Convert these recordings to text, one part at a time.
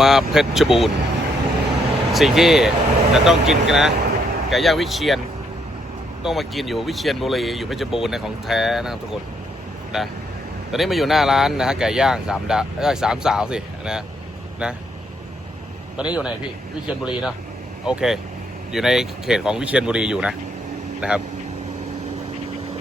มาเพชรบูรณ์สิ่งที่จะต้องกินกันนะไก่ย่างวิเชียนต้องมากินอยู่วิเชียนบุรีอยู่เพชรบูรณ์นะของแท้นะครับทุกคนนะตอนนี้มาอยู่หน้าร้านนะฮะไก่ย่างสามดาสามสาวสินะนะ ตอนนี้อยู่ไหนพี่วิเชียนบุรีเนอะโอเค อยู่ในเขตของวิเชียนบุรีอยู่นะนะครับ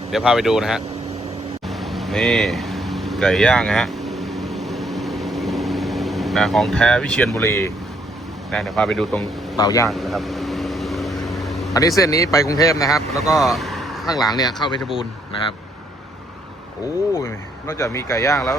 เดี๋ยวพาไปดูนะฮะนี่ไก่ย่างฮะ นะของแท้วิเชียนบุรีนะเดี๋ยวพาไปดูตรงเตาย่างนะครับ อันนี้เส้นนี้ไปกรุงเทพนะครับ แล้วก็ข้างหลังเนี่ยเข้าเพชรบูรณ์นะครับโอ้ยนอกจากมีไก่ย่างแล้ว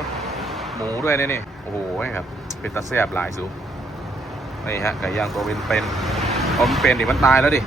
หมูด้วยนะนี่โอ้โหครับเป็นตะแซบหลายสูนี่ฮะไก่ย่างตัวเป็นเป็นพอมเป็นดิมันตายแล้วดิ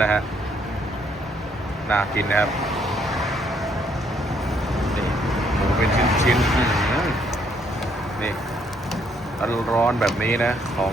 นะฮะน่ากินนะครับนี่หมูเป็นชิ้นชิ้นๆ นี่ร้อนๆแบบนี้นะ ของ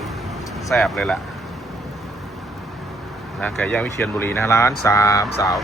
แซบเลยแหละนะไก่ย่างวิเชียนบุรีนะร้านสามสาว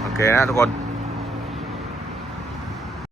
โอเคนะทุกคน